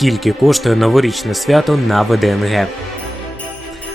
скільки коштує новорічне свято на ВДНГ.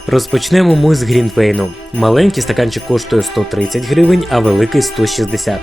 Розпочнемо ми з Грінфейну. Маленький стаканчик коштує 130 гривень, а великий 160.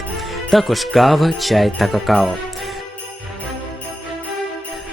Також кава, чай та какао.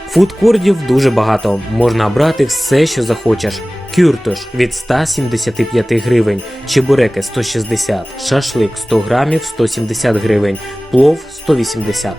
Фудкордів дуже багато, можна обрати все, що захочеш. Кюртош від 175 гривень, чебуреки 160, шашлик 100 грамів 170 гривень, плов 180.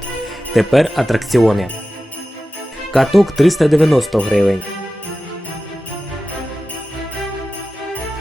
Тепер атракціони. Каток 390 гривень.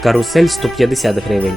Карусель 150 гривень.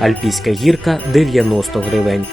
Альпійська гірка 90 гривень.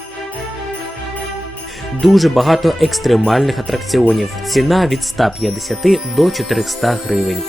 Дуже багато екстремальних атракціонів. Ціна від 150 до 400 гривень.